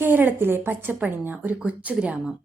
കേരളത്തിലെ പച്ചപ്പണിഞ്ഞ ഒരു കൊച്ചു ഗ്രാമം.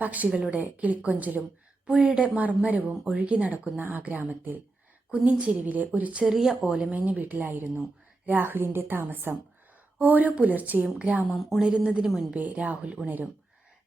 പക്ഷികളുടെ കിളിക്കൊഞ്ചലും പുഴയുടെ മർമ്മരവും ഒഴുകി നടക്കുന്ന ആ ഗ്രാമത്തിൽ കുന്നിൻ ചെരുവിലെ ഒരു ചെറിയ ഓലമേഞ്ഞ വീട്ടിലായിരുന്നു രാഹുലിന്റെ താമസം. ഓരോ പുലർച്ചെയും ഗ്രാമം ഉണരുന്നതിന് മുൻപേ രാഹുൽ ഉണരും.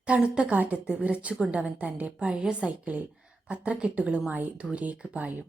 തണുത്ത കാറ്റത്ത് വിറച്ചുകൊണ്ടവൻ തന്റെ പഴയ സൈക്കിളിൽ പത്രക്കെട്ടുകളുമായി ദൂരേക്ക് പായും.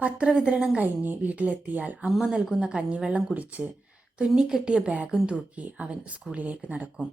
പത്രവിതരണം കഴിഞ്ഞ് വീട്ടിലെത്തിയാൽ അമ്മ നൽകുന്ന കഞ്ഞിവെള്ളം കുടിച്ച് തുന്നിക്കെട്ടിയ ബാഗും തൂക്കി അവൻ സ്കൂളിലേക്ക് നടക്കും.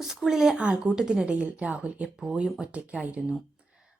സ്കൂളിലെ ആൾക്കൂട്ടത്തിനിടയിൽ രാഹുൽ എപ്പോഴും ഒറ്റയ്ക്കായിരുന്നു.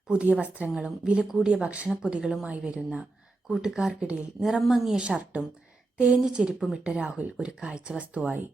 പുതിയ വസ്ത്രങ്ങളും വില കൂടിയ ഭക്ഷണപ്പൊതികളുമായി വരുന്ന കൂട്ടുകാർക്കിടയിൽ നിറം മങ്ങിയ ഷർട്ടും തേഞ്ഞ ചെരുപ്പുമിട്ട രാഹുൽ ഒരു കാഴ്ച വസ്തുവായി.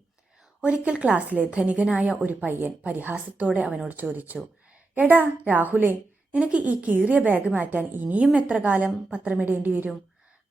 ഒരിക്കൽ ക്ലാസ്സിലെ ധനികനായ ഒരു പയ്യൻ പരിഹാസത്തോടെ അവനോട് ചോദിച്ചു എടാ രാഹുലേ നിനക്ക് ഈ കീറിയ ബാഗ് മാറ്റാൻ ഇനിയും എത്ര കാലം പത്രമിടേണ്ടി വരും?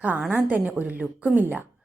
കാണാൻ തന്നെ ഒരു ലുക്കുമില്ല.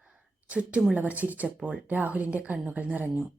ചുറ്റുമുള്ളവർ ചിരിച്ചപ്പോൾ രാഹുലിന്റെ കണ്ണുകൾ നിറഞ്ഞു.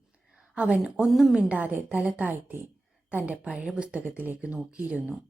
അവൻ ഒന്നും മിണ്ടാതെ തല താഴ്ത്തി തന്റെ പഴയ പുസ്തകത്തിലേക്ക് നോക്കിയിരുന്നു.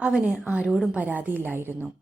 അവന് ആരോടും പരാതിയില്ലായിരുന്നു.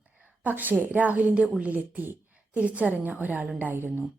പക്ഷേ രാഹുലിന്റെ ഉള്ളിലെത്തി തിരിച്ചറിഞ്ഞ ഒരാളുണ്ടായിരുന്നു.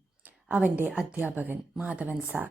അവന്റെ അധ്യാപകൻ മാധവൻ സാർ.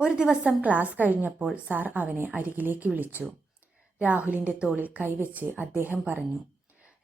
ഒരു ദിവസം ക്ലാസ് കഴിഞ്ഞപ്പോൾ സാർ അവനെ അരികിലേക്ക് വിളിച്ചു. രാഹുലിന്റെ തോളിൽ കൈവച്ച് അദ്ദേഹം പറഞ്ഞു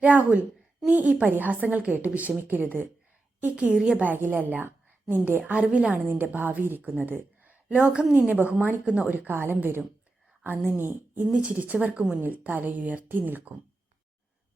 രാഹുൽ നീ ഈ പരിഹാസങ്ങൾ കേട്ട് വിഷമിക്കരുത്. ഈ കീറിയ ബാഗിലല്ല നിന്റെ അറിവിലാണ് നിന്റെ ഭാവി ഇരിക്കുന്നത്. ലോകം നിന്നെ ബഹുമാനിക്കുന്ന ഒരു കാലം വരും. അന്ന് നീ ഇന്ന് ചിരിച്ചവർക്ക് മുന്നിൽ തലയുയർത്തി നിൽക്കും.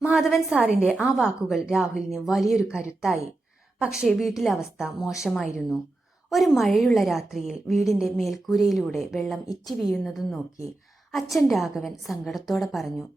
മാധവൻ സാറിന്റെ ആ വാക്കുകൾ രാഹുലിന് വലിയൊരു കരുത്തായി. പക്ഷേ വീട്ടിലെ അവസ്ഥ മോശമായിരുന്നു. ഒരു മഴയുള്ള രാത്രിയിൽ വീടിന്റെ മേൽക്കൂരയിലൂടെ വെള്ളം ഇറ്റി വീഴുന്നതും നോക്കി അച്ഛൻ രാഘവൻ സങ്കടത്തോടെ പറഞ്ഞു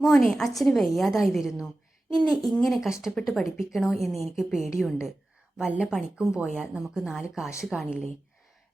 മോനെ അച്ഛന് വയ്യാതായി വരുന്നു. നിന്നെ ഇങ്ങനെ കഷ്ടപ്പെട്ട് പഠിപ്പിക്കണോ എന്ന് എനിക്ക് പേടിയുണ്ട്. വല്ല പണിക്കും പോയാൽ നമുക്ക് നാല് കാശ് കാണില്ലേ?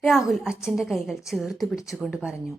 രാഹുൽ അച്ഛന്റെ കൈകൾ ചേർത്ത് പിടിച്ചുകൊണ്ട് പറഞ്ഞു.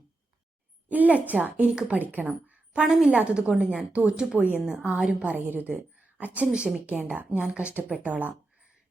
ഇല്ലച്ഛ എനിക്ക് പഠിക്കണം. പണമില്ലാത്തത് കൊണ്ട് ഞാൻ തോറ്റുപോയി എന്ന് ആരും പറയരുത്. അച്ഛൻ വിഷമിക്കേണ്ട ഞാൻ കഷ്ടപ്പെട്ടോളാം.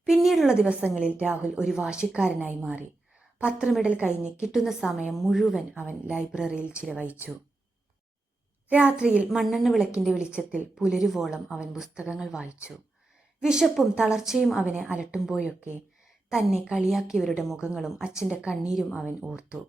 പിന്നീടുള്ള ദിവസങ്ങളിൽ രാഹുൽ ഒരു വാശിക്കാരനായി മാറി. പത്രമിടൽ കഴിഞ്ഞ് കിട്ടുന്ന സമയം മുഴുവൻ അവൻ ലൈബ്രറിയിൽ ചിലവഴിച്ചു. രാത്രിയിൽ മണ്ണെണ്ണ വിളക്കിന്റെ വെളിച്ചത്തിൽ പുലരുവോളം അവൻ പുസ്തകങ്ങൾ വായിച്ചു. വിശപ്പും തളർച്ചയും അവനെ അലട്ടുമ്പോഴൊക്കെ തന്നെ കളിയാക്കിയവരുടെ മുഖങ്ങളും അച്ഛന്റെ കണ്ണീരും അവൻ ഓർത്തു.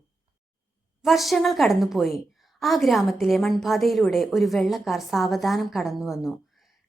വർഷങ്ങൾ കടന്നുപോയി. ആ ഗ്രാമത്തിലെ മൺപാതയിലൂടെ ഒരു വെള്ളക്കാർ സാവധാനം കടന്നു വന്നു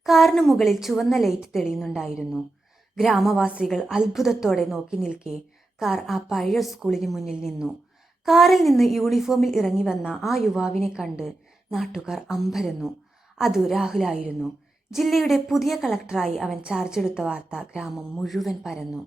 കാറിന് മുകളിൽ ചുവന്ന ലൈറ്റ് തെളിയുന്നുണ്ടായിരുന്നു. ഗ്രാമവാസികൾ അത്ഭുതത്തോടെ നോക്കി നിൽക്കെ കാർ ആ പഴയ സ്കൂളിന് മുന്നിൽ നിന്നു. കാറിൽ നിന്ന് യൂണിഫോമിൽ ഇറങ്ങി വന്ന ആ യുവാവിനെ കണ്ട് നാട്ടുകാർ അമ്പരന്നു. അതു രാഹുലായിരുന്നു. ജില്ലയുടെ പുതിയ കളക്ടറായി അവൻ ചാർജ് എടുത്ത വാർത്ത ഗ്രാമം മുഴുവൻ പരന്നു.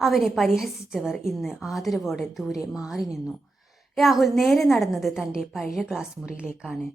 അവനെ പരിഹസിച്ചവർ ഇന്ന് ആദരവോടെ ദൂരെ മാറി നിന്നു. രാഹുൽ നേരെ നടന്നത് തന്റെ പഴയ ക്ലാസ് മുറിയിലേക്കാണ്.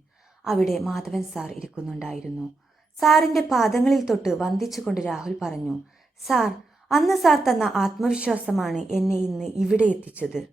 അവിടെ മാധവൻ സാർ ഇരിക്കുന്നുണ്ടായിരുന്നു. സാറിന്റെ പാദങ്ങളിൽ തൊട്ട് വന്ദിച്ചുകൊണ്ട് രാഹുൽ പറഞ്ഞു സാർ അന്ന് സാർ തന്ന ആത്മവിശ്വാസമാണ് എന്നെ ഇന്ന് ഇവിടെ എത്തിച്ചത്.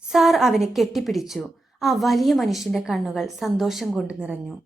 സാർ അവനെ കെട്ടിപ്പിടിച്ചു. ആ വലിയ മനുഷ്യന്റെ കണ്ണുകൾ സന്തോഷം കൊണ്ട് നിറഞ്ഞു.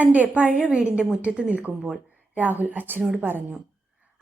തന്റെ പഴയ വീടിന്റെ മുറ്റത്ത് നിൽക്കുമ്പോൾ രാഹുൽ അച്ഛനോട് പറഞ്ഞു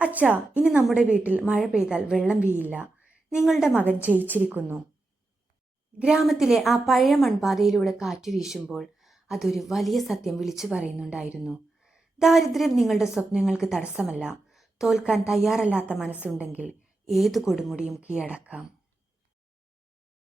അച്ഛാ ഇനി നമ്മുടെ വീട്ടിൽ മഴ പെയ്താൽ വെള്ളം വീയില്ല. നിങ്ങളുടെ മകൻ ജയിച്ചിരിക്കുന്നു. ഗ്രാമത്തിലെ ആ പഴയ മൺപാതയിലൂടെ കാറ്റു വീശുമ്പോൾ അതൊരു വലിയ സത്യം വിളിച്ചു പറയുന്നുണ്ടായിരുന്നു. ദാരിദ്ര്യം നിങ്ങളുടെ സ്വപ്നങ്ങൾക്ക് തടസ്സമല്ല. തോൽക്കാൻ തയ്യാറല്ലാത്ത മനസ്സുണ്ടെങ്കിൽ ഏതു കൊടുമുടിയും കീഴടക്കാം.